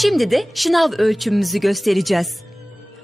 Şimdi de şınav ölçümümüzü göstereceğiz.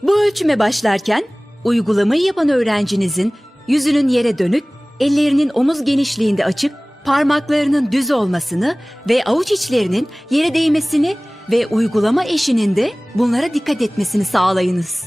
Bu ölçüme başlarken uygulamayı yapan öğrencinizin yüzünün yere dönük, ellerinin omuz genişliğinde açık, parmaklarının düz olmasını ve avuç içlerinin yere değmesini ve uygulama eşinin de bunlara dikkat etmesini sağlayınız.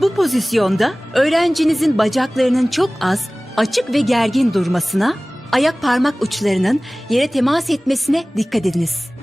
Bu pozisyonda öğrencinizin bacaklarının çok az, açık ve gergin durmasına, ayak parmak uçlarının yere temas etmesine dikkat ediniz.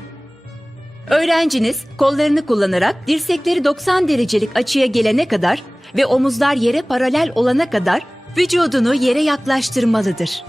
Öğrenciniz kollarını kullanarak dirsekleri 90 derecelik açıya gelene kadar ve omuzlar yere paralel olana kadar vücudunu yere yaklaştırmalıdır.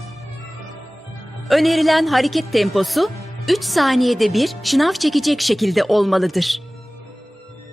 Önerilen hareket temposu 3 saniyede bir şınav çekecek şekilde olmalıdır.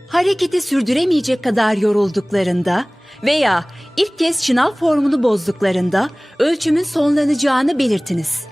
Hareketi sürdüremeyecek kadar yorulduklarında veya ilk kez şınav formunu bozduklarında ölçümün sonlanacağını belirtiniz.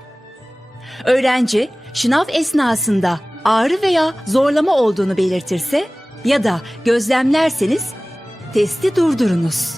Öğrenci şınav esnasında ağrı veya zorlama olduğunu belirtirse ya da gözlemlerseniz testi durdurunuz.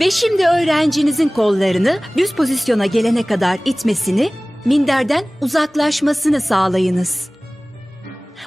Ve şimdi öğrencinizin kollarını düz pozisyona gelene kadar itmesini, minderden uzaklaşmasını sağlayınız.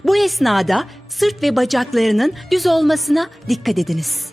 Bu esnada sırt ve bacaklarının düz olmasına dikkat ediniz.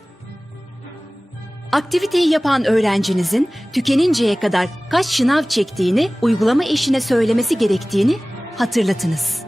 Aktiviteyi yapan öğrencinizin tükeninceye kadar kaç şınav çektiğini uygulama eşine söylemesi gerektiğini hatırlatınız.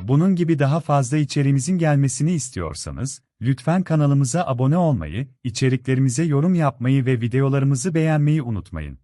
Bunun gibi daha fazla içeriğimizin gelmesini istiyorsanız, lütfen kanalımıza abone olmayı, içeriklerimize yorum yapmayı ve videolarımızı beğenmeyi unutmayın.